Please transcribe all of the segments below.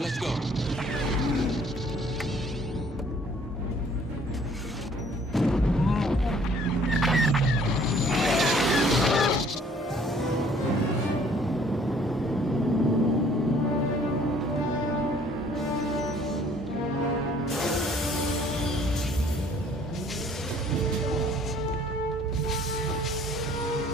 Let's go.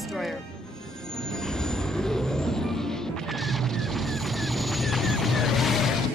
Destroyer.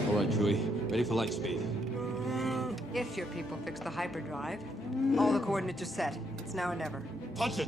All right, Chewie, ready for light speed. Mm, if your people fix the hyperdrive, all the coordinates are set. It's now or never. Punch it!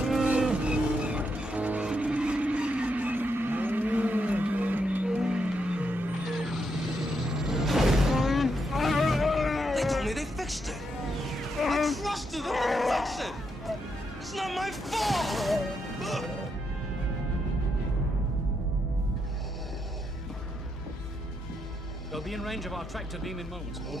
They'll be in range of our tractor beam in moments, Lord.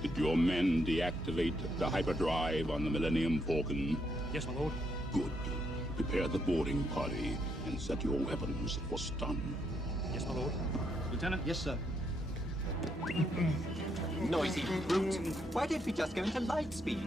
Did your men deactivate the hyperdrive on the Millennium Falcon? Yes, my lord. Good. Prepare the boarding party and set your weapons for stun. Yes, my lord. Lieutenant? Yes, sir. Noisy brute. Why don't we just go into light speed?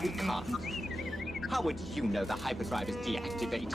We can't. How would you know the hyperdrive is deactivated?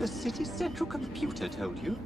The city's central computer told you.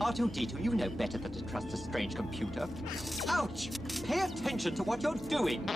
R2-D2, you know better than to trust a strange computer. Ouch! Pay attention to what you're doing!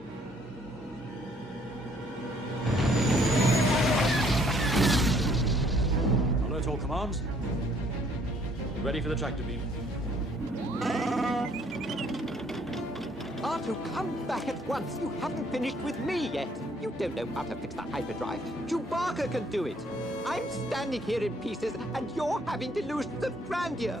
R2, come back at once. You haven't finished with me yet. You don't know how to fix the hyperdrive. Chewbacca can do it. I'm standing here in pieces, and you're having delusions of grandeur.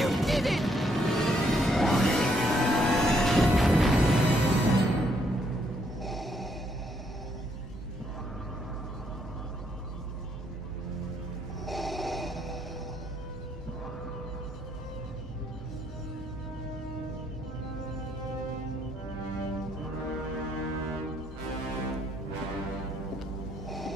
You did it!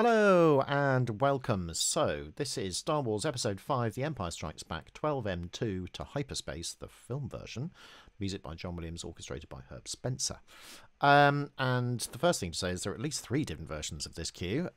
Hello and welcome. So, this is Star Wars Episode 5 The Empire Strikes Back 12M2 to Hyperspace, the film version. Music by John Williams, orchestrated by Herb Spencer. Um, and the first thing to say is there are at least three different versions of this cue.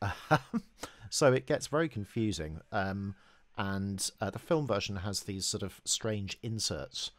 so it gets very confusing. Um, and uh, the film version has these sort of strange inserts.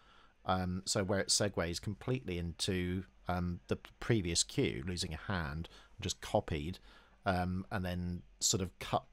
Um, so where it segues completely into um, the previous cue, losing a hand, just copied um, and then sort of cut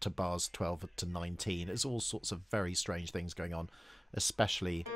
to bars 12 to 19. There's all sorts of very strange things going on, especially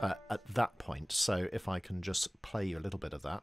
uh, at that point. So if I can just play you a little bit of that.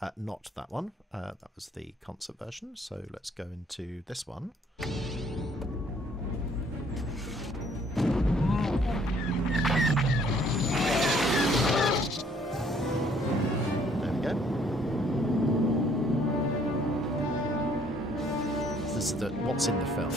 Uh, not that one. Uh, that was the concert version. So let's go into this one. What's in the film.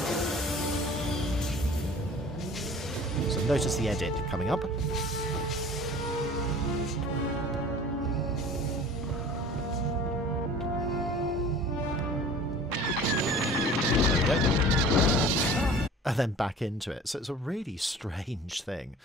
So notice the edit coming up. And then back into it. So it's a really strange thing.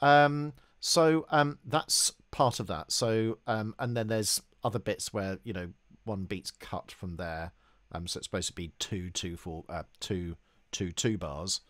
Um, so um, that's part of that. So um, and then there's other bits where you know one beat's cut from there um, so it's supposed to be two, two, four, uh, two, two, two bars.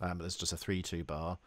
Um, there's just a three, two bar.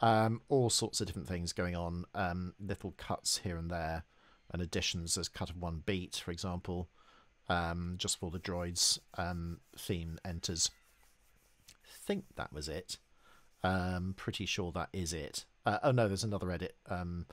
Um, all sorts of different things going on. Um, little cuts here and there, and additions. There's cut of one beat, for example, um, just for the droids um, theme enters. think that was it. Um, pretty sure that is it. Uh, oh no, there's another edit. Um,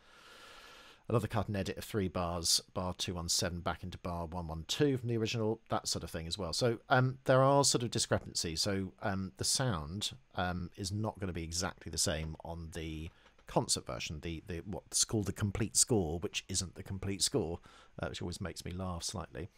another cut and edit of three bars, bar 217 back into bar 112 from the original, that sort of thing as well. So um, there are sort of discrepancies. So um, the sound um, is not going to be exactly the same on the concert version, the, the what's called the complete score, which isn't the complete score, uh, which always makes me laugh slightly.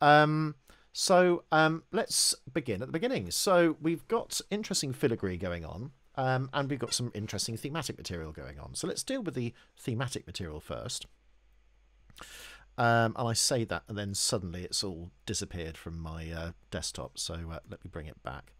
Um, so um, let's begin at the beginning. So we've got interesting filigree going on. Um, and we've got some interesting thematic material going on. So let's deal with the thematic material first. Um, and I say that, and then suddenly it's all disappeared from my uh, desktop. So uh, let me bring it back.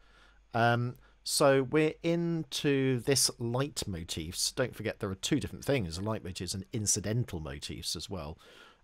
Um, so we're into this leitmotifs. Don't forget there are two different things: leitmotifs and incidental motifs as well,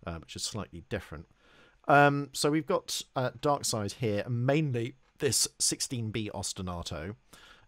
uh, which is slightly different. Um, so we've got uh, Dark Side here, mainly this 16B ostinato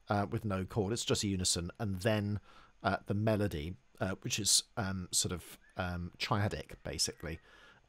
uh, with no chord. It's just a unison, and then uh, the melody, uh, which is um, sort of um, triadic, basically.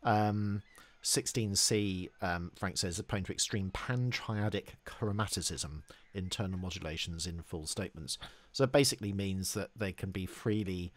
Um, 16C, um, Frank says, is prone to extreme pan-triadic chromaticism, internal modulations in full statements. So it basically means that they can be freely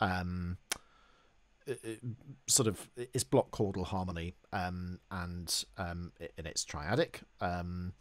um, sort of it's block chordal harmony um, and um, and it's triadic um,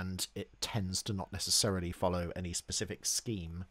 and it tends to not necessarily follow any specific scheme.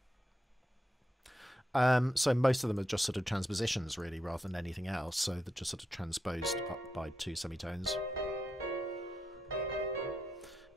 Um, so most of them are just sort of transpositions, really, rather than anything else. So they're just sort of transposed up by two semitones.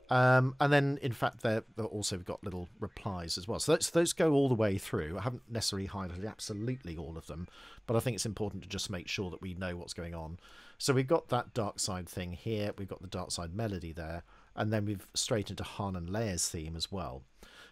Um, and then, in fact, they're, they're also got little replies as well. So those, those go all the way through. I haven't necessarily highlighted absolutely all of them, but I think it's important to just make sure that we know what's going on. So we've got that dark side thing here. We've got the dark side melody there and then we've straight into Han and Leia's theme as well.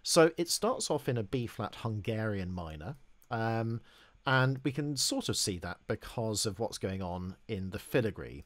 So it starts off in a B flat Hungarian minor, um, and we can sort of see that because of what's going on in the filigree.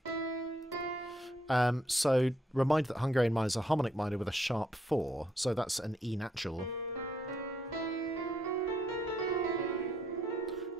Um, so remind that Hungarian minor is a harmonic minor with a sharp 4, so that's an E natural.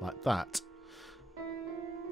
Like that.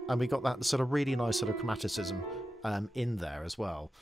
And we got that sort of really nice sort of chromaticism um, in there as well.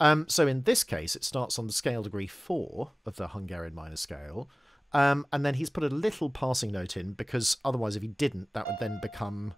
Um, so in this case, it starts on the scale degree 4 of the Hungarian minor scale. Um, and then he's put a little passing note in because otherwise, if he didn't, that would then become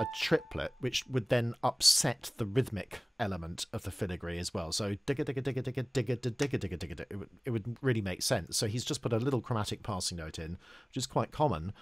a triplet, which would then upset the rhythmic element of the filigree as well. So digga digga digga digga digga digga digga digga digga. It would, it would really make sense. So he's just put a little chromatic passing note in, which is quite common.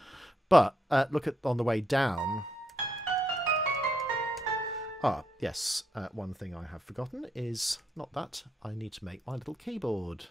But uh, look at on the way down. Ah, yes, uh, one thing I have forgotten is not that. I need to make my little keyboard.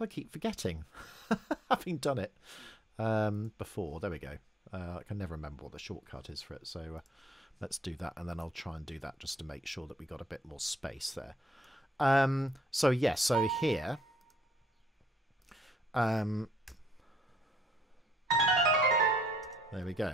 I keep forgetting, having done it um, before. There we go. Uh, I can never remember what the shortcut is for it, so uh, let's do that, and then I'll try and do that just to make sure that we got a bit more space there. Um, so yes, yeah, so here, um, there we go.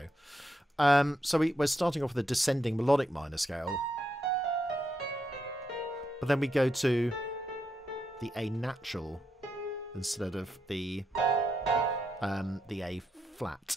Um, so we, we're starting off with a descending melodic minor scale, but then we go to the A natural instead of the um, the A flat.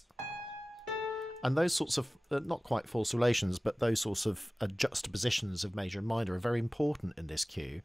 And those sorts of, uh, not quite false relations, but those sorts of uh, juxtapositions of major and minor are very important in this cue.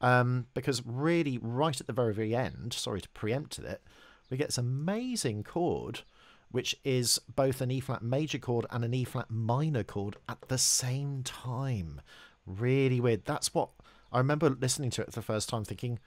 Um, because really, right at the very, very end, sorry to preempt it, we get this amazing chord, which is both an E flat major chord and an E flat minor chord at the same time. Really weird. That's what I remember listening to it for the first time thinking,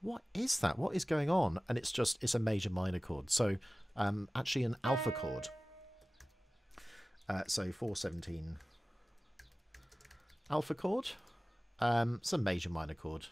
what is that? What is going on? And it's just, it's a major minor chord. So um, actually an alpha chord. Uh, so 417 alpha chord. Um, it's a major minor chord.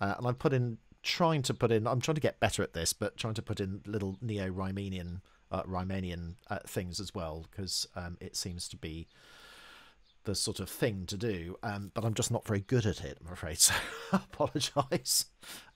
Uh, and I'm put in, trying to put in, I'm trying to get better at this, but trying to put in little neo-Riemannian uh, Riemannian uh, things as well, because um, it seems to be the sort of thing to do, um, but I'm just not very good at it, I'm afraid. So I apologise.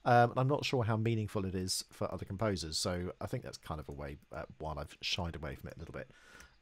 Um, I'm not sure how meaningful it is for other composers. So I think that's kind of a way uh, one I've shied away from it a little bit.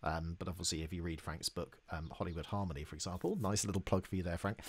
Um, but obviously, if you read Frank's book, um, Hollywood Harmony, for example, nice little plug for you there, Frank.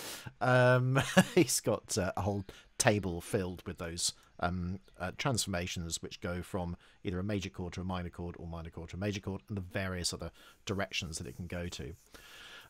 Um, he's got uh, a whole table filled with those um, uh, transformations which go from either a major chord to a minor chord or minor chord to a major chord and the various other directions that it can go to.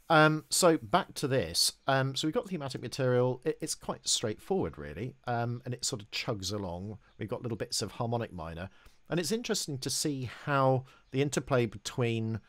Um, so back to this. Um, so we've got thematic material. It, it's quite straightforward, really, um, and it sort of chugs along. We've got little bits of harmonic minor, and it's interesting to see how the interplay between,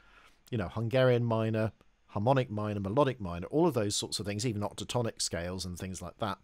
you know, Hungarian minor, harmonic minor, melodic minor, all of those sorts of things, even octatonic scales and things like that.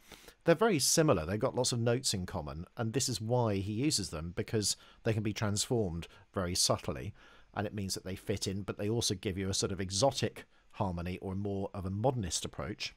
They're very similar. They've got lots of notes in common, and this is why he uses them because they can be transformed very subtly, and it means that they fit in, but they also give you a sort of exotic harmony or more of a modernist approach.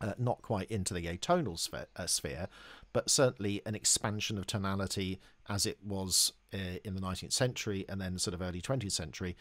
Uh, not quite into the atonal sphere, uh, sphere, but certainly an expansion of tonality as it was uh, in the 19th century and then sort of early 20th century,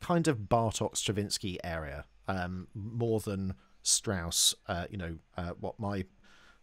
kind of Bartok Stravinsky area, um, more than Strauss. Uh, you know, uh, what my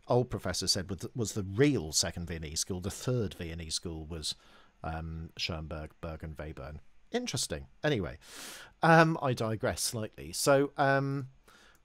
old professor said was, was the real second Viennese school. The third Viennese school was um, Schoenberg, Berg, and Webern interesting. Anyway, um, I digress slightly. So um,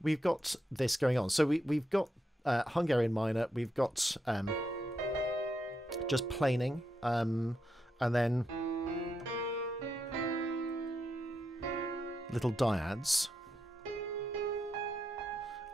we've got this going on. So we, we've got uh, Hungarian minor, we've got um, just planing, um, and then little dyads.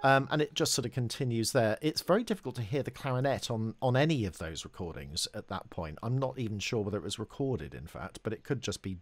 Um, and it just sort of continues there. It's very difficult to hear the clarinet on, on any of those recordings at that point. I'm not even sure whether it was recorded, in fact, but it could just be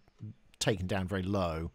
taken down very low.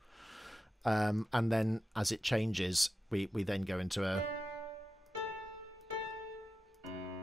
Um, and then as it changes, we, we then go into a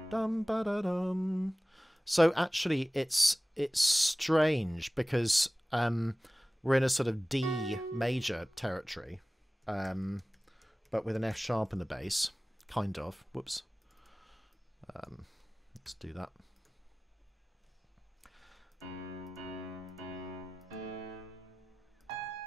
dum ba da dum. So actually, it's it's strange because um, we're in a sort of D major territory. Um, but with an F sharp in the bass, kind of. Whoops. Um, let's do that.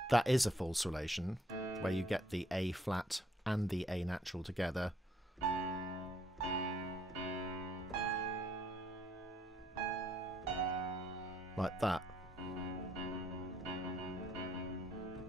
That is a false relation, where you get the A flat and the A natural together. Like that.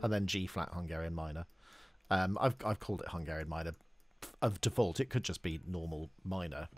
And then G flat Hungarian minor. Um, I've I've called it Hungarian minor. Of default, it could just be normal minor.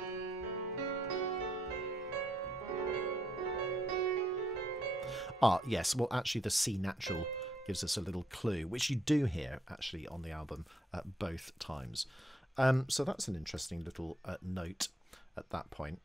Ah, yes. Well, actually, the C natural gives us a little clue, which you do hear actually on the album at both times. Um, so that's an interesting little uh, note at that point.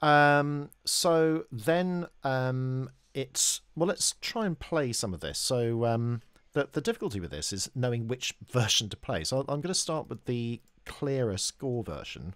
Um, so then um, it's well, let's try and play some of this. So um, the, the difficulty with this is knowing which version to play. So I'm going to start with the clearer score version. And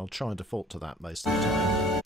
I'll try and default to that most of the time.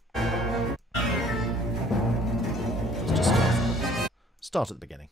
Let's just start, start at the beginning.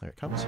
There it comes.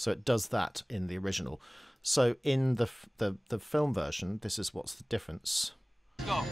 So it does that in the original. So in the f- the the film version, this is what's the difference. Go.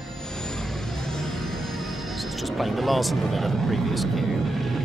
So it's just playing the last little bit of the previous cue.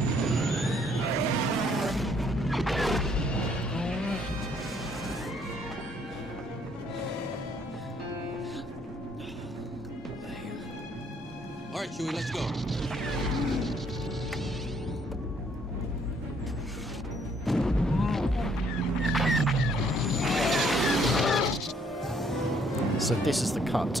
So this is the cut.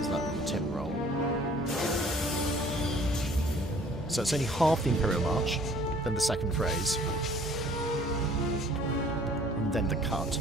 Is that timp roll? So it's only half the Imperial March, then the second phrase, and then the cut.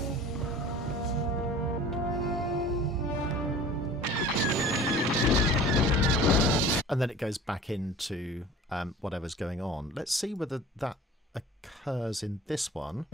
And then it goes back into um, whatever's going on. Let's see whether that occurs in this one.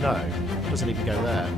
No, doesn't even go there.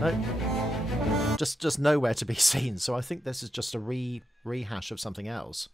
No, just just nowhere to be seen. So I think this is just a re rehash of something else.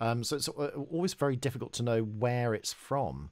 Um, so it's uh, always very difficult to know where it's from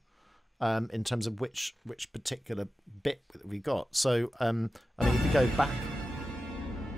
um, in terms of which which particular bit that we got. So um, I mean, if we go back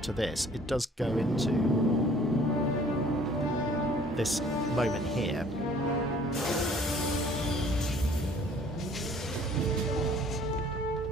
to this, it does go into this moment here.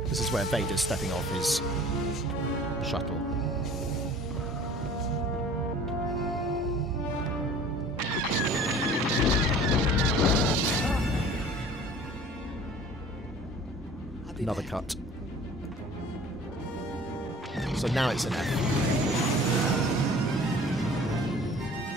This is where Vader's stepping off his shuttle. Another cut. So now it's an F.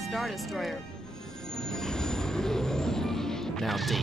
Star Destroyer. Now D.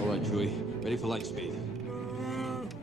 All right, Chewie, ready for light speed.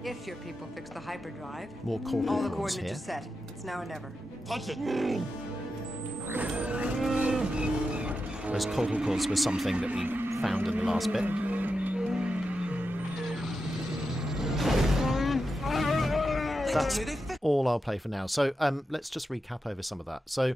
If your people fix the hyperdrive, More corporal all the coordinates here. are set. It's now or never. Punch it. Those caudal cords were something that we found in the last bit. That's all I'll play for now. So um, let's just recap over some of that. So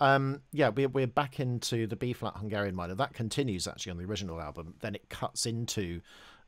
um, yeah, we're, we're back into the B flat Hungarian minor. That continues actually on the original album. Then it cuts into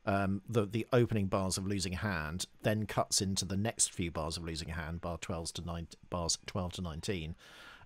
um, the the opening bars of Losing Hand. Then cuts into the next few bars of Losing Hand, bar 12 to nine, bars 12 to 19,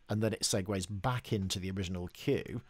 and then it segues back into the original cue.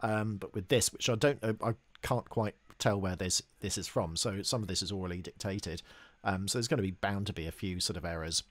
Um, but with this, which I don't know, I can't quite tell where this this is from. So some of this is orally dictated. Um, so there's going to be bound to be a few sort of errors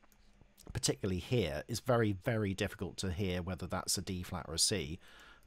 particularly here, it's very, very difficult to hear whether that's a D flat or a C.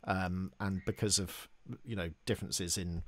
Um, and because of, you know, differences in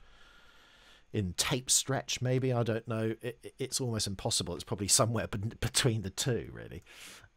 in tape stretch, maybe, I don't know, it, it- it's almost impossible. It's probably somewhere between the two, really.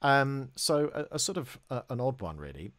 Um, so a, a sort of uh, an odd one, really.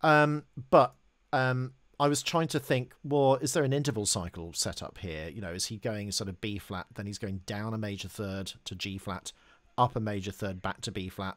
Um, but um, I was trying to think, well, is there an interval cycle set up here? You know, is he going sort of B flat, then he's going down a major third to G flat, up a major third back to B flat,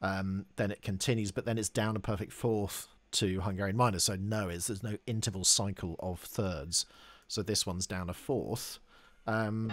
um, then it continues, but then it's down a perfect fourth to Hungarian minor. So no, is there's no interval cycle of thirds. So this one's down a fourth. Um,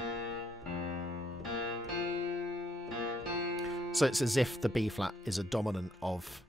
so it's as if the B flat is a dominant of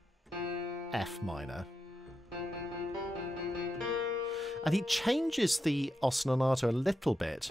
F minor. And he changes the ostinato a little bit.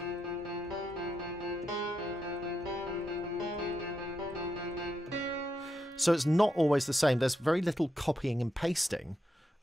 So it's not always the same. There's very little copying and pasting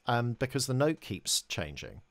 um, because the note keeps changing.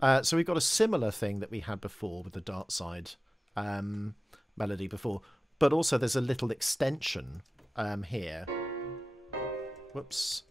Uh, so we've got a similar thing that we had before with the Dark Side um, melody before, but also there's a little extension um, here. Whoops.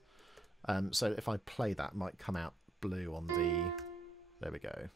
Um, so if I play that, might come out blue on the. There we go.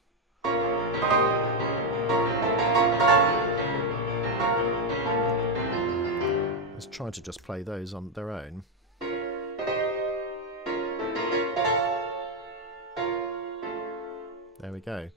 Let's try to just play those on their own. There we go.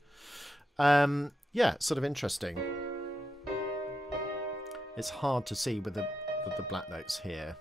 Um, yeah, sort of interesting. It's hard to see with the with the black notes here.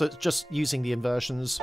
So it's just using the inversions.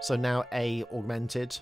So now A augmented,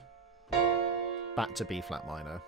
back to B flat minor.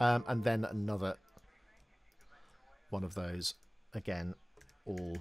Um, and then another one of those, again, all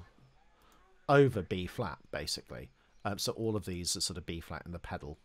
over B flat, basically. Um, so all of these are sort of B flat in the pedal.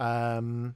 Um,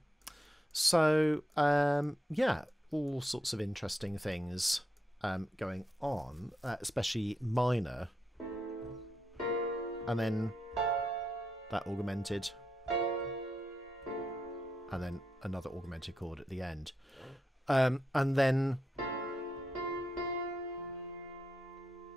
so, um, yeah, all sorts of interesting things um, going on, uh, especially minor. And then that augmented. And then another augmented chord at the end. Um, and then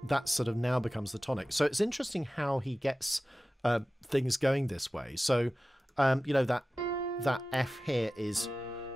that sort of now becomes the tonic. So it's interesting how he gets uh, things going this way. So, um, you know, that that F here is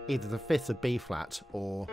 either the fifth of B flat or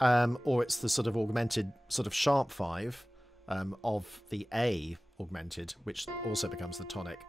um, or it's the sort of augmented sort of sharp five um, of the A augmented, which also becomes the tonic.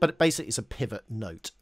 But it basically it's a pivot note.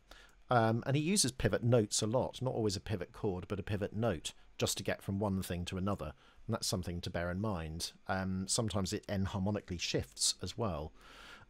Um, and he uses pivot notes a lot, not always a pivot chord, but a pivot note, just to get from one thing to another. And that's something to bear in mind. Um, sometimes it enharmonically shifts as well.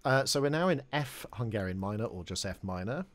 Uh, so we're now in F Hungarian minor, or just F minor.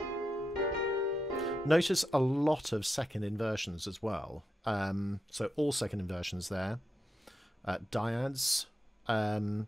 Notice a lot of second inversions as well. Um, so all second inversions there. Uh, dyads, um,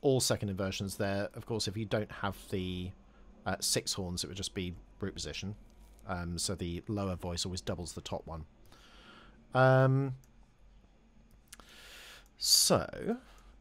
all second inversions there. Of course, if you don't have the uh, six horns, it would just be root position. Um, so the lower voice always doubles the top one. Um, so,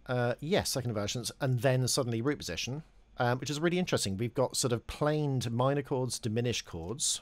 uh, yes, second inversions, and then suddenly root position, um, which is really interesting. We've got sort of planed minor chords, diminished chords,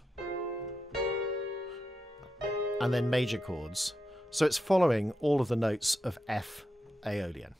and then major chords. So it's following all of the notes of F Aeolian,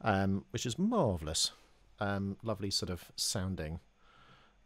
um, which is marvellous. Um, lovely sort of sounding.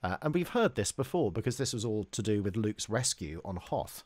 Uh, and we've heard this before because this was all to do with Luke's rescue on Hoth.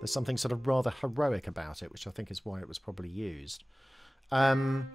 There's something sort of rather heroic about it, which I think is why it was probably used. Um,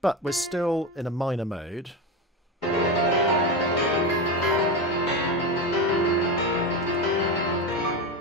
but we're still in a minor mode.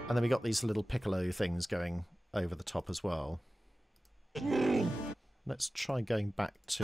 And then we got these little piccolo things going over the top as well. Let's try going back to...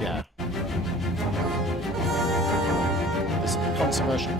Yeah. This concert version.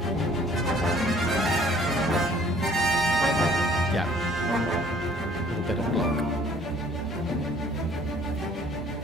Yeah. A little bit of block.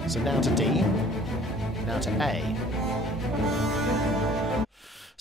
So now to D. Now to A.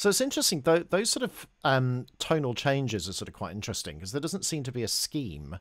So it's interesting, though, those sort of um, tonal changes are sort of quite interesting because there doesn't seem to be a scheme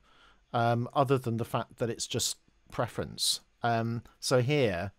um, other than the fact that it's just preference. Um, so here,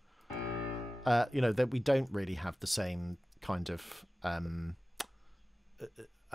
uh, you know, that we don't really have the same kind of um, uh,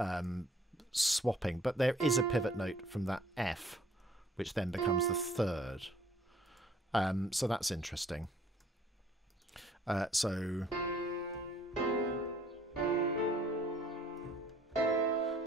um, swapping, but there is a pivot note from that F, which then becomes the third. Um, so that's interesting. Uh, so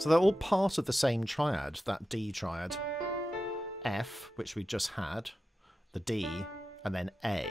So they're all part of the same triad, that D triad. F, which we just had, the D, and then A.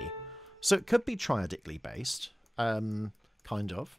So it could be triadically based, um, kind of.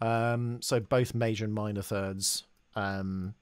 Um, so both major and minor thirds, um,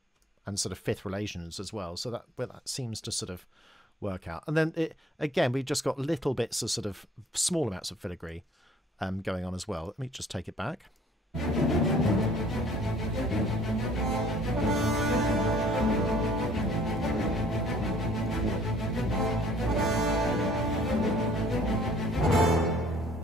and sort of fifth relations as well. So that well, that seems to sort of work out. And then it, again, we've just got little bits of sort of small amounts of filigree um, going on as well. Let me just take it back.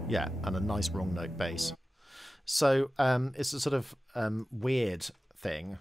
Yeah, and a nice wrong note bass. So um, it's a sort of um, weird thing.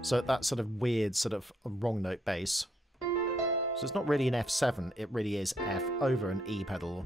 So that sort of weird sort of wrong note bass. So it's not really an F7, it really is F over an E pedal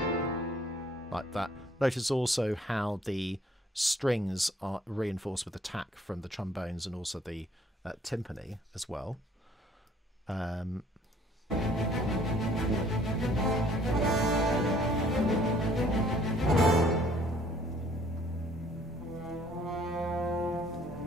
like that. Notice also how the strings are reinforced with attack from the trombones and also the uh, timpani as well. Um,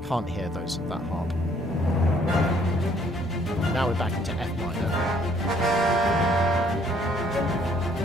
can't hear those that harp. Now we're back into F minor.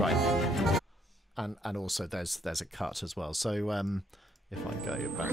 Right. And and also there's there's a cut as well. So um if I go back.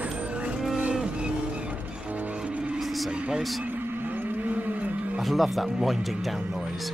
It's the same place. I love that winding down noise.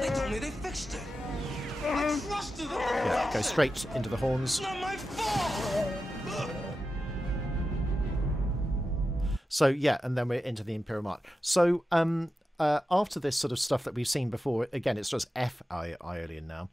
They told me they fixed it. I trusted them. Yeah, go straight into the horns. Not my fault. So yeah, and then we're into the Imperial March. So um, uh, after this sort of stuff that we've seen before, again, it's just F I Aeolian now.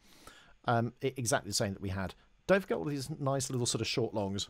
Um, exactly the same that we had. Don't forget all these nice little sort of short longs,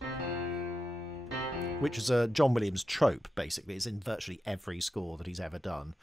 which is a John Williams trope. Basically, it's in virtually every score that he's ever done.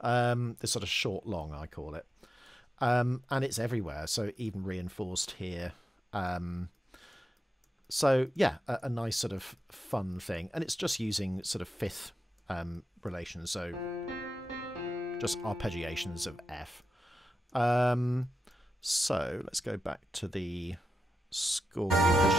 Um, this sort of short long, I call it, um, and it's everywhere. So even reinforced here. Um, so yeah, a, a nice sort of fun thing, and it's just using sort of fifth um, relations, so just arpeggiations of F. Um, so let's go back to the score. Yeah,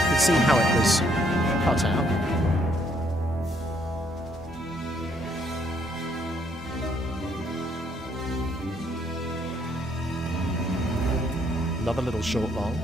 you can see how it was cut out. Another little short long.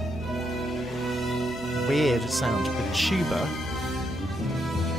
Weird sound with tuba,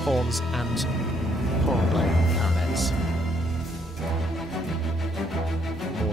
horns, and cornblade clarinets.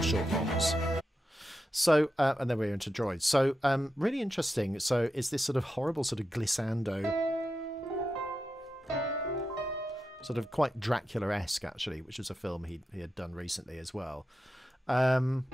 Short longs. So, uh, and then we're into droids. So, um, really interesting. So, is this sort of horrible sort of glissando, sort of quite Dracula-esque actually, which was a film he he had done recently as well. Um,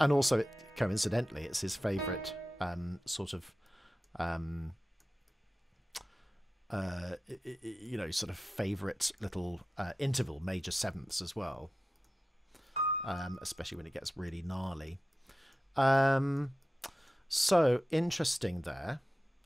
and also coincidentally it's his favorite um, sort of um, uh, you know sort of favorite little uh, interval major sevenths as well um, especially when it gets really gnarly. Um, so interesting there.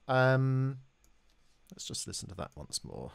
Um, let's just listen to that once more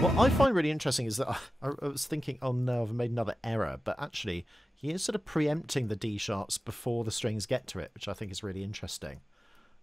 What I find really interesting is that I, I was thinking, oh no, I've made another error, but actually he is sort of preempting the D sharps before the strings get to it, which I think is really interesting.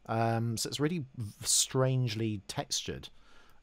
Um, so it's really strangely textured.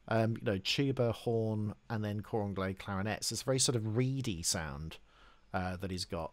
Um, you know, tuba, horn, and then cornglade clarinets. It's a very sort of reedy sound uh, that he's got.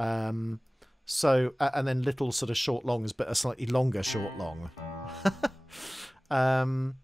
Um, so uh, and then little sort of short longs, but a slightly longer short long. um,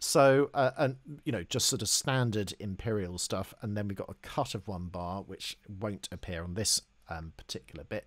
so uh, and you know just sort of standard imperial stuff, and then we've got a cut of one bar which won't appear on this um, particular bit.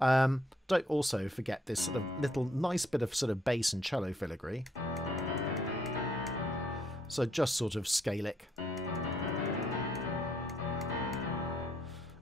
Um, don't also forget this sort of little nice bit of sort of bass and cello filigree. So just sort of Scalic.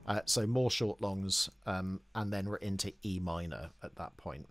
Uh, so more short longs, um, and then we're into E minor at that point.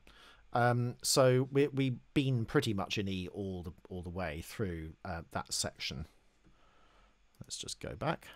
Um, so we we've been pretty much in E all the all the way through uh, that section. Let's just go back.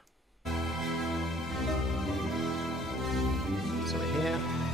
So we're here.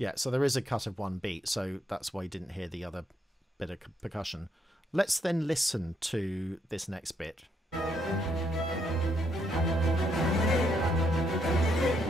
Yeah, so there is a cut of one beat, so that's why you didn't hear the other bit of percussion. Let's then listen to this next bit.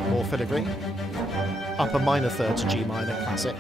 More filigree. Upper minor third to G minor, classic.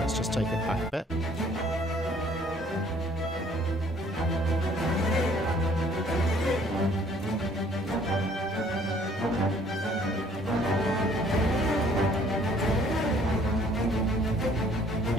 Let's just take it back a bit.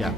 Yeah.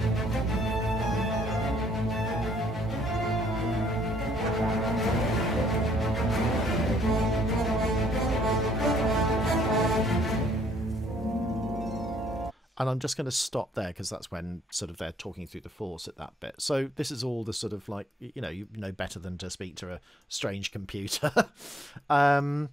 And I'm just going to stop there because that's when sort of they're talking through the force at that bit. So this is all the sort of like you know you know better than to speak to a strange computer. um,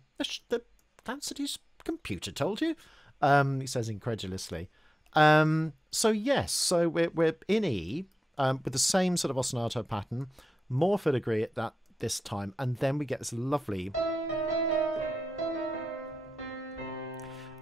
the, the computer told you. Um, he says incredulously. Um, so yes, so we're we're in E um, with the same sort of ostinato pattern, more filigree at that this time, and then we get this lovely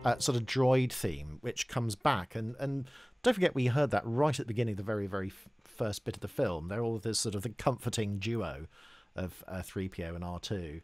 uh, sort of droid theme, which comes back. And, and don't forget, we heard that right at the beginning, the very, very first bit of the film. They're all this sort of the comforting duo of uh, 3PO and R2.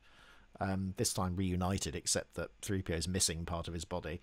Um, this time reunited, except that 3PO is missing part of his body.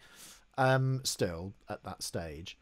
Um, still at that stage.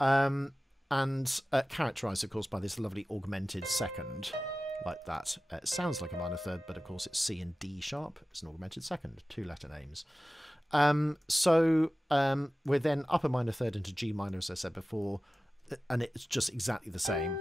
Um, and uh, characterized, of course, by this lovely augmented second, like that. Uh, it sounds like a minor third, but of course it's C and D sharp. It's an augmented second, two letter names. Um, so um, we're then up a minor third into G minor, as I said before, and it's just exactly the same.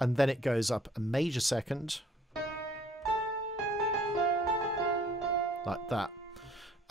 And then it goes up a major second, like that.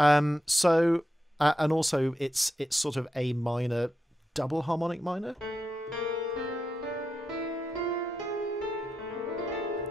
Um, so, uh, and also it's it's sort of a minor double harmonic minor.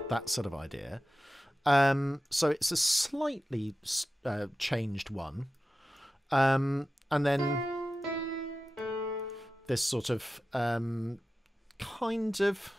That sort of idea. Um, so it's a slightly uh, changed one. Um, and then this sort of um, kind of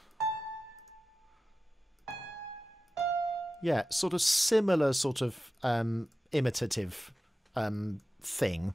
yeah, sort of similar sort of um, imitative um, thing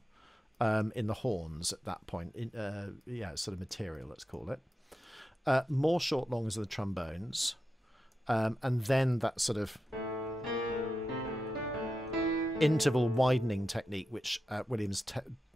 um, in the horns at that point. In, uh, yeah, sort of material, let's call it. Uh, more short longs of the trombones. Um, and then that sort of interval widening technique, which uh, Williams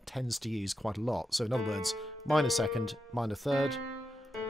tends to use quite a lot. So, in other words, minor second, minor third,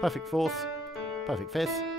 perfect fourth, perfect fifth.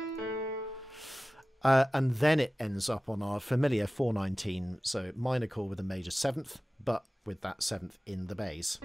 Uh, and then it ends up on our familiar 419, so minor chord with a major seventh, but with that seventh in the bass.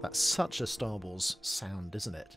That's such a Star Wars sound, isn't it?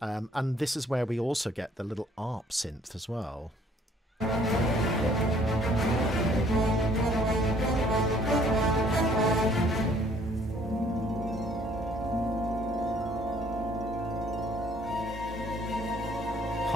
Um, and this is where we also get the little ARP synth as well.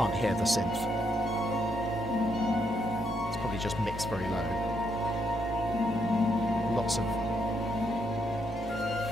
Can't hear the synth. It's probably just mixed very low. Lots of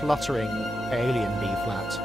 fluttering alien B flat.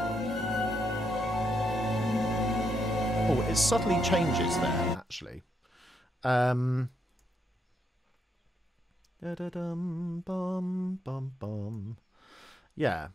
Oh, it subtly changes there, actually. Um. Da-da-dum, bum, bum, bum. Yeah.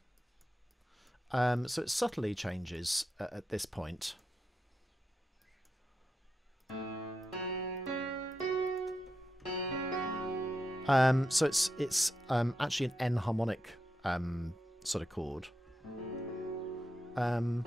Um, so it subtly changes uh, at this point. Um, so it's it's um, actually an enharmonic um, sort of chord. Um,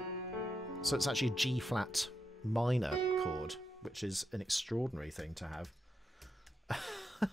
so it's actually a G flat minor chord, which is an extraordinary thing to have.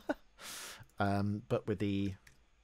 um, but with the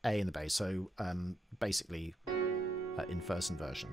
A in the bass, so um, basically uh, in first inversion.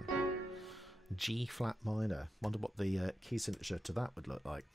G flat minor. Wonder what the uh, key signature to that would look like.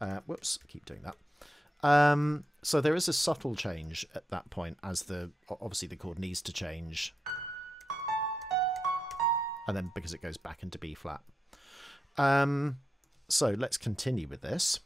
Uh, whoops, keep doing that. Um, so there is a subtle change at that point as the obviously the chord needs to change. And then because it goes back into B flat. Um, so let's continue with this.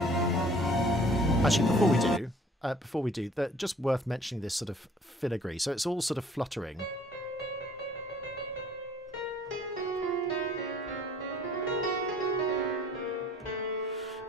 Actually, before we do, uh, before we do, just worth mentioning this sort of filigree. So it's all sort of fluttering.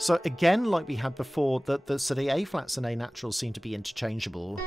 So again, like we had before, the, the so the A flats and A naturals seem to be interchangeable,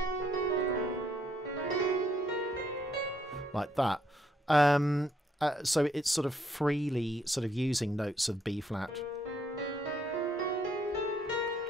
like that. Um, uh, so it's sort of freely sort of using notes of B flat,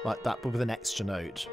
like that, but with an extra note,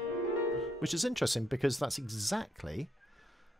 which is interesting because that's exactly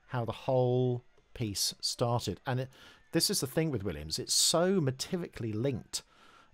how the whole piece started. And it, this is the thing with Williams; it's so motivically linked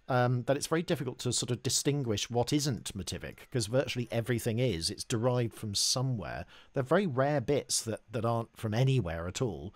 um, that it's very difficult to sort of distinguish what isn't motivic because virtually everything is. It's derived from somewhere. They're very rare bits that, that aren't from anywhere at all.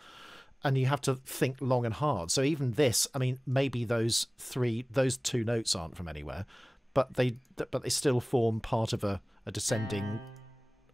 And you have to think long and hard. So even this, I mean, maybe those three, those two notes aren't from anywhere, but they, but they still form part of a, a descending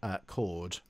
uh, chord,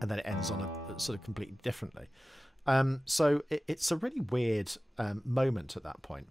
and then it ends on a sort of completely differently. Um, so it, it's a really weird um, moment at that point.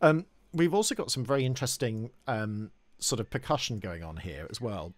Um, we've also got some very interesting um, sort of percussion going on here as well.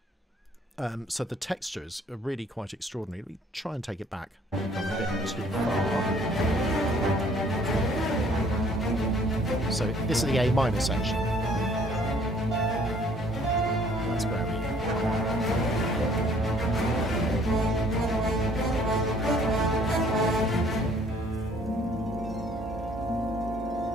Um, so the textures are really quite extraordinary. Let me try and take it back. So this is the A minor section. That's where we.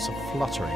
Lots of fluttering.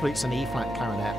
Flutes and E flat clarinet.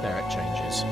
There it changes.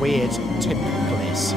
Weird timp gliss.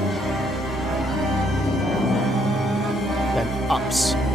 Then ups.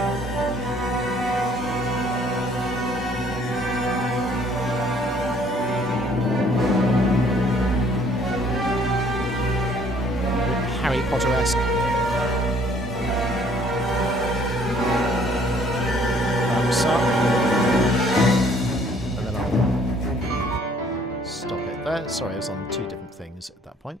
Things at that point.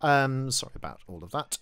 Um, sorry about all of that.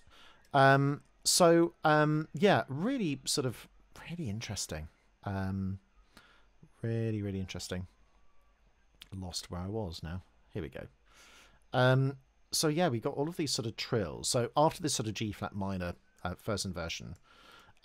Um, so, um, yeah, really sort of really interesting. Um, really, really interesting. Lost where I was now. Here we go. Um, so yeah, we got all of these sort of trills. So after this sort of G flat minor uh, first inversion,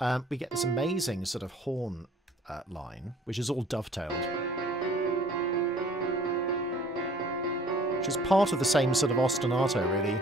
um, we get this amazing sort of horn uh, line, which is all dovetailed, which is part of the same sort of ostinato, really.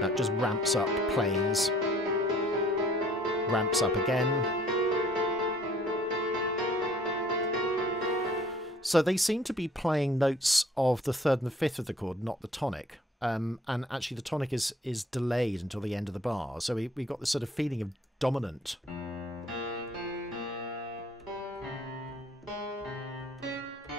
That just ramps up planes, ramps up again. So they seem to be playing notes of the third and the fifth of the chord, not the tonic. Um, and actually, the tonic is is delayed until the end of the bar. So we we got this sort of feeling of dominant.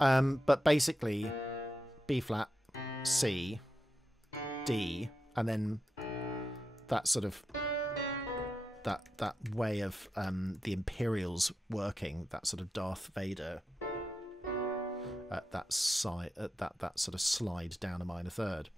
Um, but basically, B flat, C, D, and then that sort of that that way of um, the Imperials working, that sort of Darth Vader, uh, that side, uh, that that sort of slide down a minor third.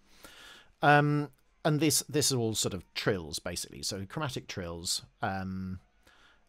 Um, and this this is all sort of trills basically, so chromatic trills. Um,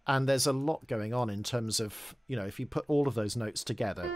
and there's a lot going on in terms of you know if you put all of those notes together.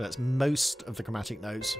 That's most of the chromatic notes.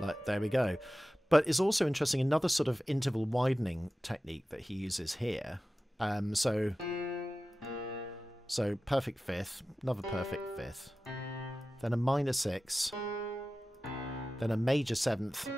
Like, there we go. But it's also interesting, another sort of interval widening technique that he uses here. Um, so, so perfect fifth, another perfect fifth, then a minor six, then a major seventh.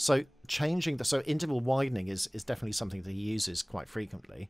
So changing the so interval widening is is definitely something that he uses quite frequently.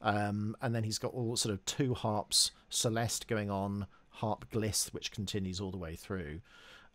Um, and then he's got all sort of two harps celeste going on, harp gliss, which continues all the way through.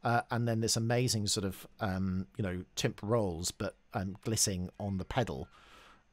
Uh, and then this amazing sort of um, you know timp rolls, but um, glissing on the pedal.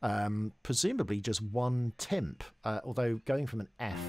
Um, presumably just one timp, uh, although going from an F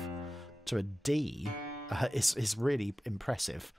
to a D uh, is is really impressive.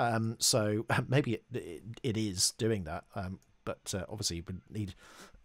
Um, so maybe it, it, it is doing that, um, but uh, obviously you would need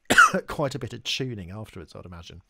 quite a bit of tuning afterwards, I'd imagine.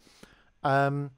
Um,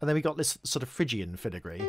and then we got this sort of Phrygian filigree.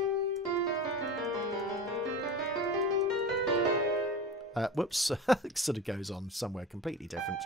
Uh, whoops, sort of goes on somewhere completely different.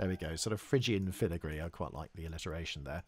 There we go, sort of Phrygian filigree. I quite like the alliteration there.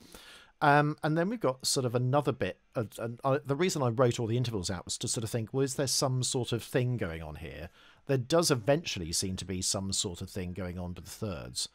Um, and then we've got sort of another bit. Of, and uh, the reason I wrote all the intervals out was to sort of think, well, is there some sort of thing going on here? There does eventually seem to be some sort of thing going on to the thirds.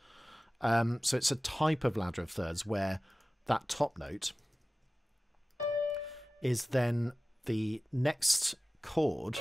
Um, so it's a type of ladder of thirds where that top note is then the next chord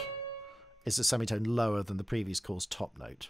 is a semitone lower than the previous chord's top note.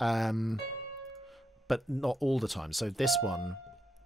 Um, but not all the time. So this one,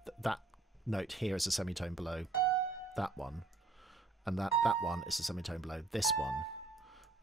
th that note here is a semitone below that one, and that that one is a semitone below this one,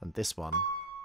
and this one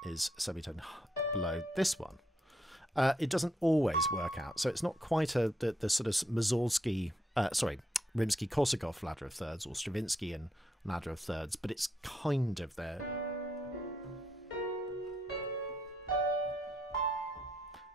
is semitone below this one. Uh, it doesn't always work out, so it's not quite a the, the sort of Mussorgsky, uh, sorry, Rimsky-Korsakov ladder of thirds, or Stravinsky and matter of thirds, but it's kind of there.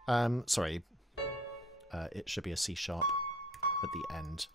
Um, sorry, uh, it should be a C sharp at the end.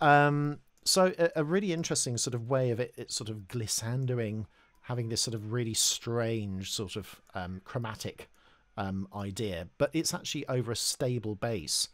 Um, so a, a, really interesting sort of way of it, it sort of glissandering, having this sort of really strange sort of um, chromatic um, idea, but it's actually over a stable bass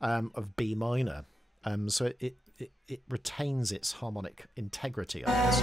um, of B minor. Um, so it, it, it, retains its harmonic integrity, I guess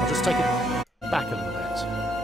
I'll just take it back a little bit.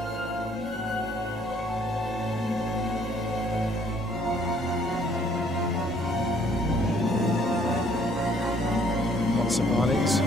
Subonix.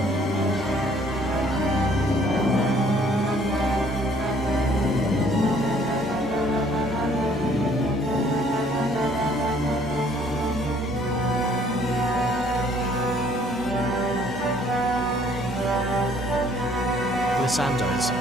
Glissandos.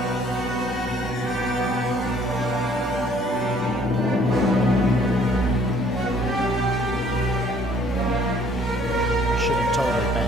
told her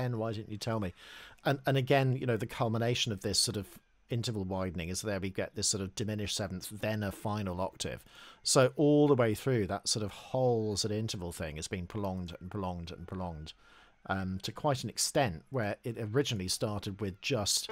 10? Why didn't you tell me? And and again, you know, the culmination of this sort of interval widening is there we get this sort of diminished seventh, then a final octave. So all the way through, that sort of whole sort of interval thing has been prolonged and prolonged and prolonged um, to quite an extent where it originally started with just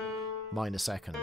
minor second.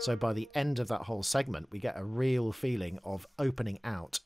So by the end of that whole segment, we get a real feeling of opening out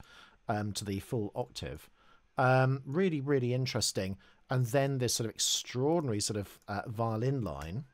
um, to the full octave. Um, really, really interesting. And then this sort of extraordinary sort of uh, violin line.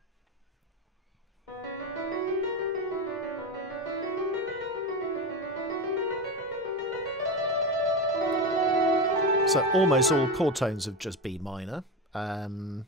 So almost all chord tones of just B minor. Um,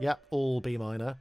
Yep, all B minor.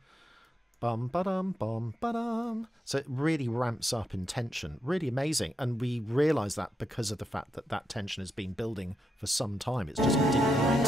Bum ba dum bum ba dum. So it really ramps up in tension. Really amazing. And we realise that because of the fact that that tension has been building for some time. It's just deep right.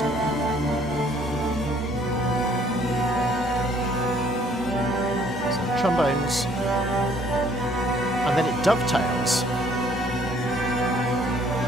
Trombones. And then it dovetails.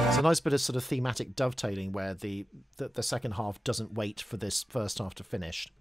It's a nice bit of sort of thematic dovetailing where the, the, the second half doesn't wait for this first half to finish.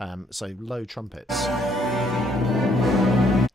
Um, so low trumpets,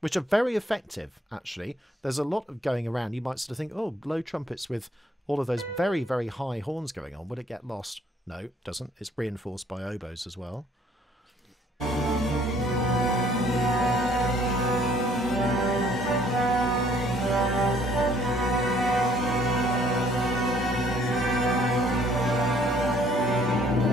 which are very effective, actually. There's a lot of going around. You might sort of think, oh, low trumpets with all of those very, very high horns going on. Would it get lost? No, it doesn't. It's reinforced by oboes as well.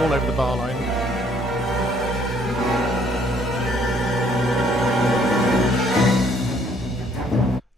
All over the bar line.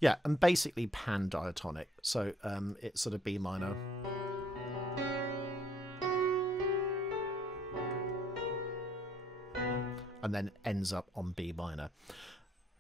Yeah, and basically pan diatonic, so um, it's sort of B minor. And then ends up on B minor.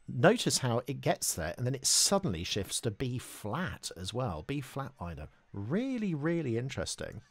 Notice how it gets there and then it suddenly shifts to B flat as well. B flat minor. Really, really interesting.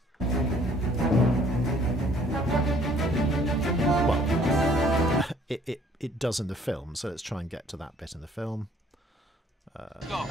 Well, it, it, it does in the film, so let's try and get to that bit in the film. Uh,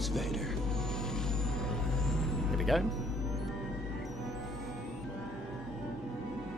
It's Vader. Here we go.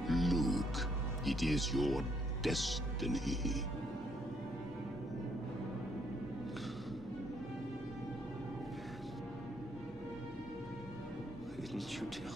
Luke, it is your destiny. Didn't you tell me?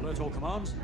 Alert all commands.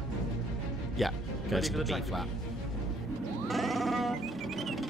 Yeah, goes Ready into for B the flat.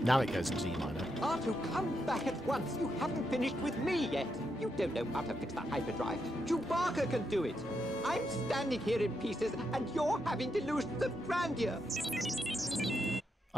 Now it goes into D minor. Artoo, come back at once. You haven't finished with me yet. You don't know how to fix the hyperdrive. Chewbacca can do it. I'm standing here in pieces, and you're having delusions of grandeur.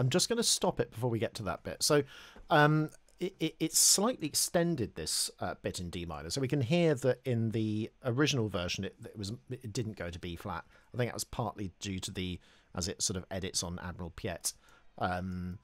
I'm just going to stop it before we get to that bit. So um, it, it, it's slightly extended this uh, bit in D minor, so we can hear that in the original version it, it, was it didn't go to B flat. I think that was partly due to the as it sort of edits on Admiral Piett. Um,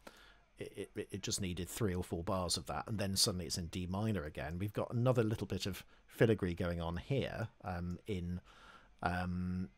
it, it, just needed three or four bars of that, and then suddenly it's in D minor again. We've got another little bit of filigree going on here um, in um,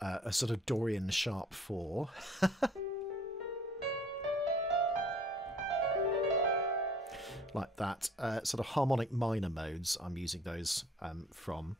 uh, a sort of Dorian sharp four. like that uh, sort of harmonic minor modes i'm using those um, from.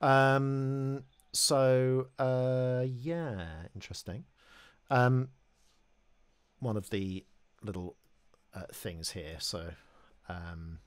Um, so uh, yeah interesting. Um, one of the little uh, things here so um,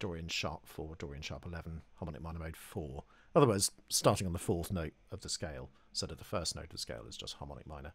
dorian sharp 4 dorian sharp 11 harmonic minor mode 4 in other words starting on the fourth note of the scale so that the first note of the scale is just harmonic minor.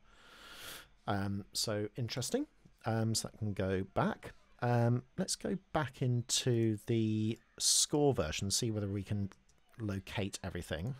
Um, so interesting. Um, so that can go back um, let's go back into the score version, see whether we can locate everything.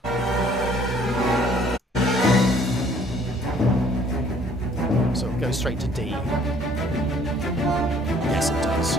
So it goes straight to D. Yes, it does.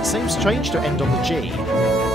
It seems strange to end on the G.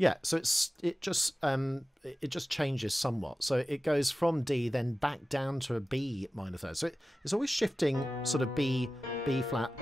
Yeah, so it's it just um it just changes somewhat. So it goes from D then back down to a B minor third. So it, it's always shifting sort of B B flat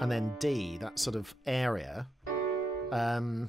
and then D that sort of area. Um,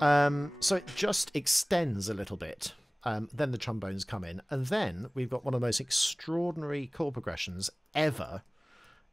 um, so it just extends a little bit. Um, then the trombones come in, and then we've got one of the most extraordinary chord progressions ever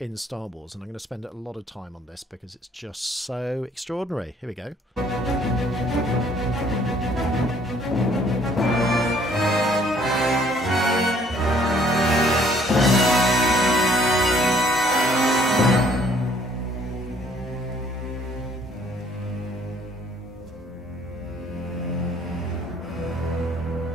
in Star Wars, and I'm going to spend a lot of time on this because it's just so extraordinary. Here we go.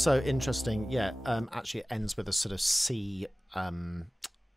So interesting, yeah. Um, actually, it ends with a sort of C um,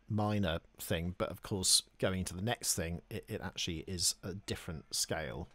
minor thing, but of course, going to the next thing, it, it actually is a different scale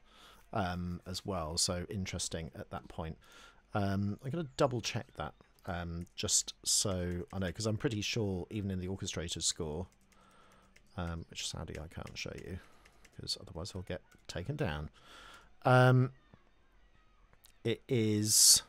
um, as well. So interesting at that point. Um, I'm going to double check that um, just so I know, because I'm pretty sure even in the orchestrated score, um, which sadly I can't show you, because otherwise I'll get taken down. Um, it is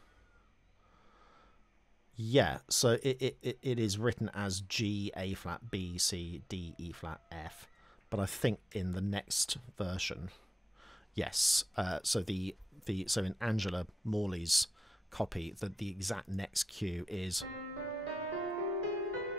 yeah, so it, it, it is written as G, A flat, B, C, D, E flat, F. But I think in the next version, yes. Uh, so the the so in Angela Morley's copy, the the exact next cue is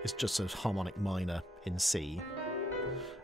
it's just a harmonic minor in C.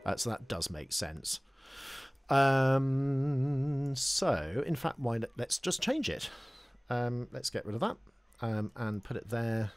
Uh, so that does make sense. Um, so in fact, why let's just change it. Um, let's get rid of that um, and put it there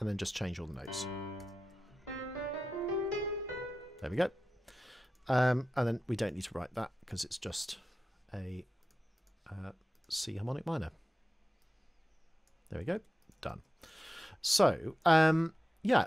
and then just change all the notes. There we go. Um, and then we don't need to write that because it's just a uh, C harmonic minor. There we go. Done. So, um, yeah,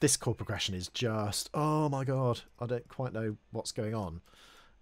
this chord progression is just, oh my god, I don't quite know what's going on.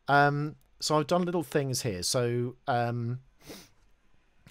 Um, so I've done little things here. So um,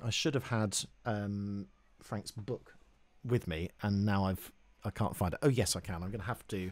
I should have had um, Frank's book with me, and now I've I can't find it. Oh yes, I can. I'm going to have to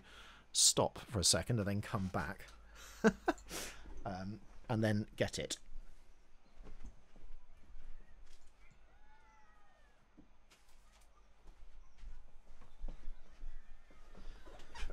stop for a second and then come back, um, and then get it.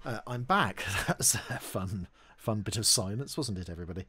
Uh, I'm back. That's a fun, fun bit of silence, wasn't it, everybody?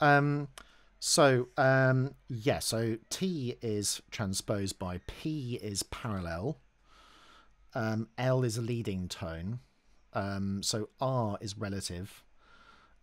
Um, so, um, yeah, so T is transposed by P is parallel. Um, L is a leading tone. Um, so R is relative.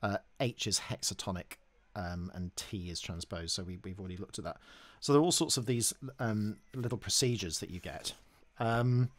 Uh, H is hexatonic. Um, and T is transposed. So we, we've already looked at that. So there are all sorts of these um, little procedures that you get. Um,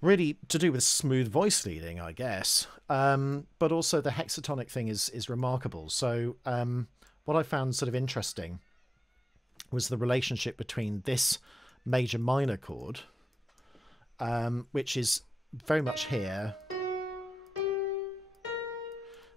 really to do with smooth voice leading, I guess. Um, but also the hexatonic thing is is remarkable. So um, what I found sort of interesting was the relationship between this major minor chord, um, which is very much here,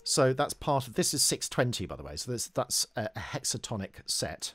So that's part of this is 620 by the way. So that's that's a, a hexatonic set.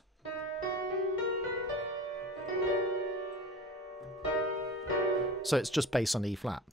So it's just based on E flat.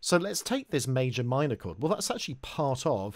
So let's take this major minor chord. Well, that's actually part of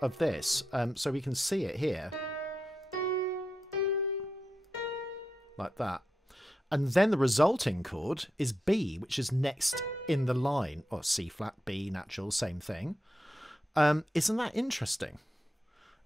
of this. Um, so we can see it here. Like that. And then the resulting chord is B, which is next in the line. Or C flat, B, natural, same thing. Um, isn't that interesting?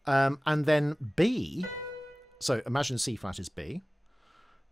Um, and then B, so imagine C flat is B,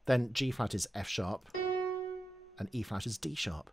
then G flat is F sharp, and E flat is D sharp.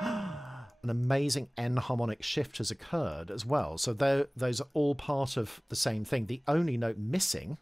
An amazing enharmonic shift has occurred as well. So those are all part of the same thing. The only note missing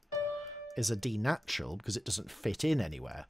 is a D natural because it doesn't fit in anywhere.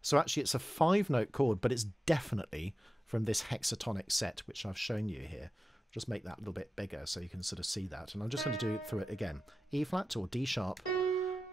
So actually it's a five note chord, but it's definitely from this hexatonic set, which I've shown you here. Just make that a little bit bigger so you can sort of see that. And I'm just going to do it through it again. E flat or D sharp,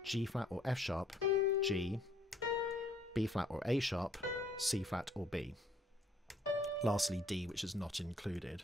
G flat or F sharp, G, B flat or A sharp, C flat or B. Lastly, D, which is not included.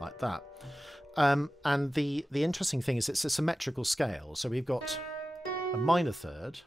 Like that. Um, and the, the interesting thing is it's a symmetrical scale. So we've got a minor third,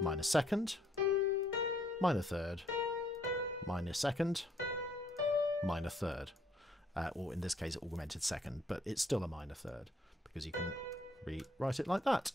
minor second, minor third, minor second, minor third. Uh, or in this case, augmented second, but it's still a minor third because you can rewrite it like that.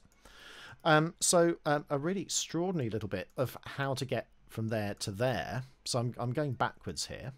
Um, so um, a really extraordinary little bit of how to get from there to there. So I'm, I'm going backwards here.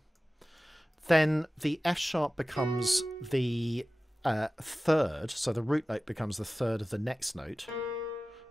Then the F sharp becomes the uh, third, so the root note becomes the third of the next note.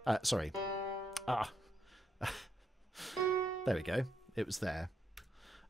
Uh, sorry. Ah. there we go. It was there.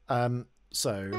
Um, so...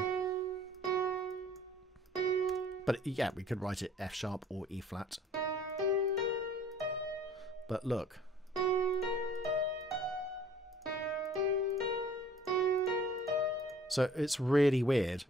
But yeah, we could write it F sharp or E flat. But look. So it's really weird.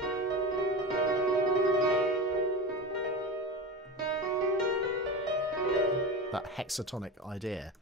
That hexatonic idea,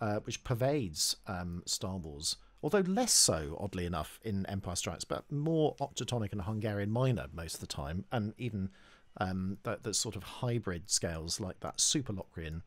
uh, which pervades um, Star Wars, although less so, oddly enough, in Empire Strikes, but more octatonic and Hungarian minor most of the time, and even um, the, the sort of hybrid scales like that Super Locrian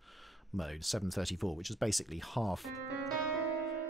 mode, 734, which is basically half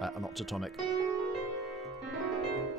uh, an octatonic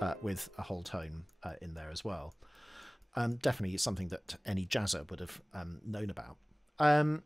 uh, with a whole tone uh, in there as well. Um, definitely something that any jazzer would have um, known about. Um,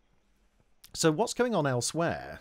so what's going on elsewhere?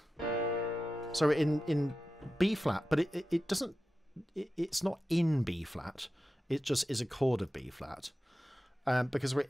So in in B flat, but it, it, doesn't. It, it's not in B flat. It just is a chord of B flat, um, because we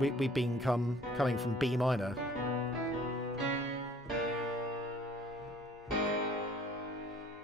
we we've been come coming from B minor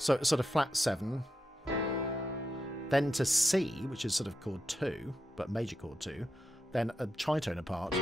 So sort of flat seven, then to C, which is sort of chord two, but major chord two, then a tritone apart.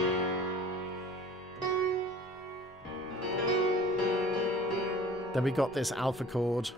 Then we got this alpha chord,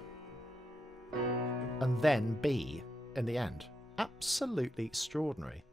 and then B in the end. Absolutely extraordinary.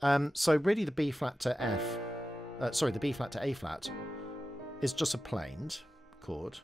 Um, so really the B flat to F, uh, sorry, the B flat to A flat is just a planed chord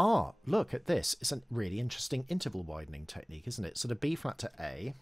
Ah, look at this. It's a really interesting interval widening technique, isn't it? So the B flat to A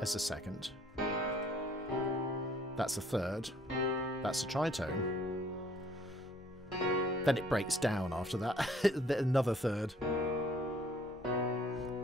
as a second. That's a third. That's a tritone. Then it breaks down after that. Another third.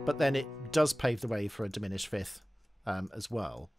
But then it does pave the way for a diminished fifth um, as well.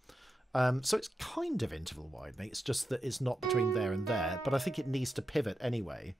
Um, so it's kind of interval widening. It's just that it's not between there and there. But I think it needs to pivot anyway.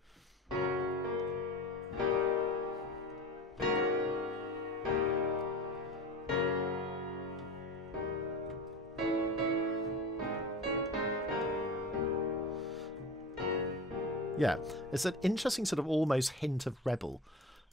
Yeah, it's an interesting sort of almost hint of rebel.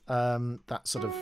Um, that sort of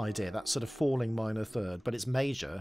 idea, that sort of falling minor third, but it's major.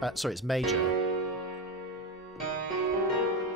Uh, sorry, it's major.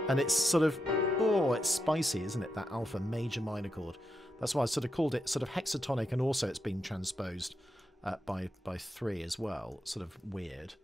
And it's sort of, oh, it's spicy, isn't it? That alpha major minor chord. That's why I sort of called it sort of hexatonic, and also it's been transposed uh, by by three as well. Sort of weird.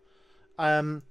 Um,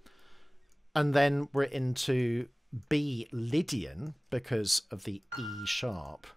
and then we're into B Lydian because of the E sharp.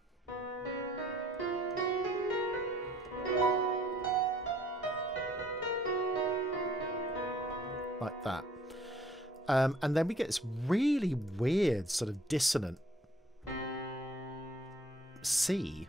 like that. Um, and then we get this really weird, sort of dissonant C,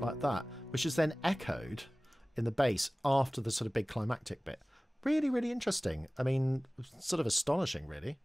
like that, which is then echoed in the bass after the sort of big climactic bit. Really, really interesting. I mean, sort of astonishing, really.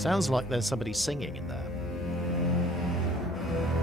Sounds like there's somebody singing in there.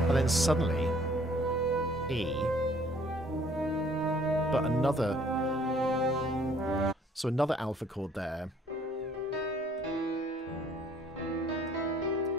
And then suddenly, E, but another, so another alpha chord there.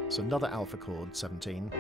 So another alpha chord, 17.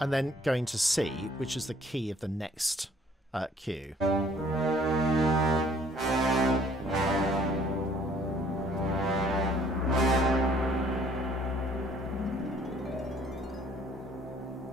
And then going to C, which is the key of the next uh, cue.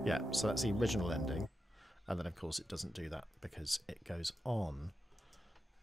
Yeah, so that's the original ending. And then, of course, it doesn't do that because it goes on.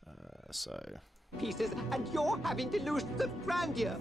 Uh, so. Pieces, and you're having delusions of grandeur.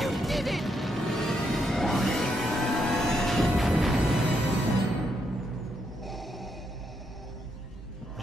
You did it!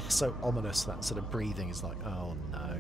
So ominous, that sort of breathing is like, oh no.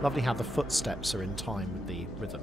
Lovely how the footsteps are in time with the rhythm.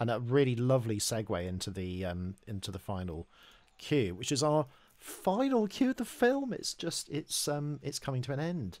And a really lovely segue into the um, into the final cue, which is our final cue of the film. It's just it's um it's coming to an end.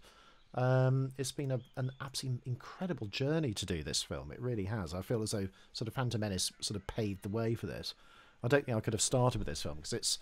Um, it's been a, an absolutely incredible journey to do this film. It really has. I feel as though sort of Phantom Menace sort of paved the way for this. I don't think I could have started with this film because it's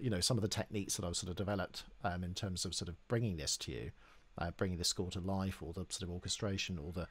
you know some of the techniques that I've sort of developed um, in terms of sort of bringing this to you, uh, bringing the score to life, or the sort of orchestration, or the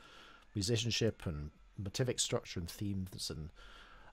musicianship and motivic structure and themes and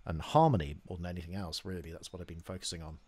and harmony more than anything else. Really, that's what I've been focusing on.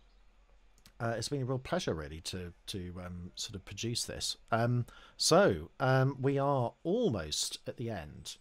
Uh, it's been a real pleasure, really, to to um, sort of produce this. Um, so um, we are almost at the end.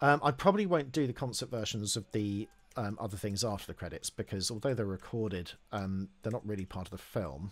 Um, I probably won't do the concert versions of the um, other things after the credits because although they're recorded, um, they're not really part of the film.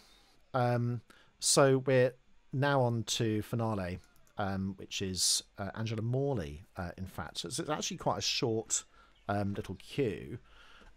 Um, so we're now on to finale, um, which is uh, Angela Morley. Uh, in fact, so it's actually quite a short um, little cue,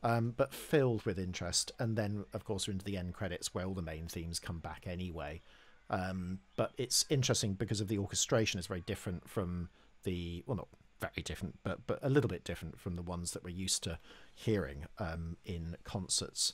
um, but filled with interest. And then, of course, we're into the end credits where all the main themes come back anyway. But it's interesting because of the orchestration is very different from the well, not very different, but but a little bit different from the ones that we're used to hearing um, in concerts,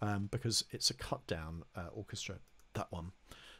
um, because it's a cut down uh, orchestra. That one.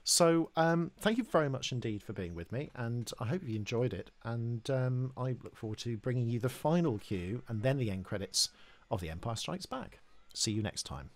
So um, thank you very much indeed for being with me, and I hope you enjoyed it. And um, I look forward to bringing you the final cue and then the end credits of The Empire Strikes Back. See you next time.